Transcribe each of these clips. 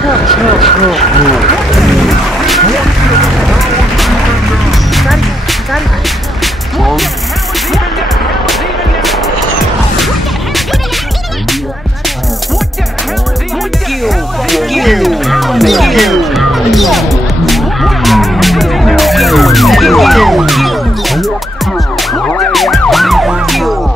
What the hell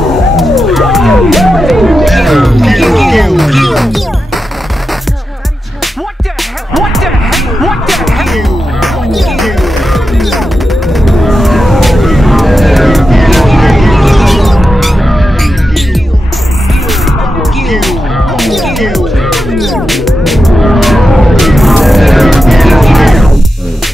is even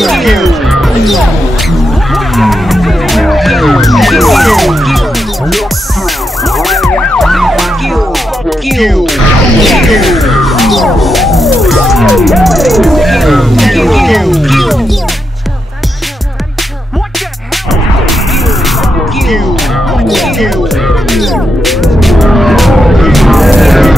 What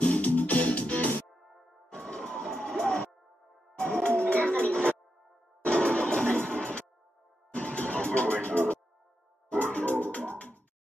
Thank you.